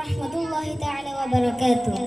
വറഹ്മത്തുള്ളാഹി തആല വബറകാതുഹു.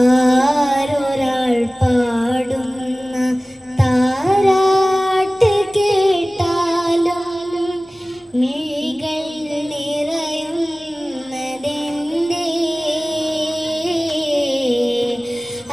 ആരൊരാൾ പാടുന്ന താരാട്ട് കേട്ടാലും മിഴികൾ നിറയുന്നതെന്തേ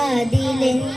അതിലെന്നും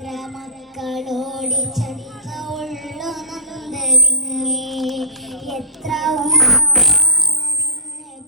എത്ര മക്കളോടി ചടിച്ച ഉള്ള നന്ദരിങ്ങേ എത്ര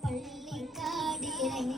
പള്ളിക്കാടിരങ്ങിനെ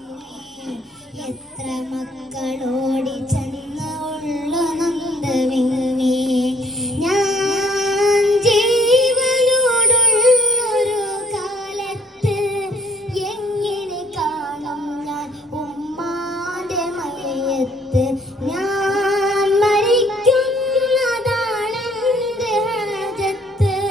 എത്ര മക്കളോടി ചെന്ന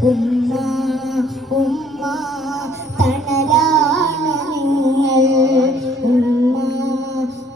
ഉമ്മ ഉമ്മ തണലാണ് നിങ്ങൾ. ഉമ്മ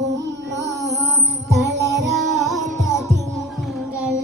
ഉമ്മ തളരാത്ത തിങ്കൾ.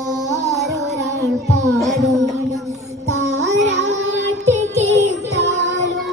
ആരൊരാൾ പാടുന്ന താരാട്ടി കേട്ടാലും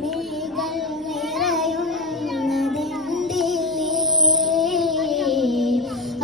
മിഴികൾ നിറയുന്നതെന്തേ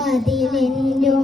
അതിലെന്തോ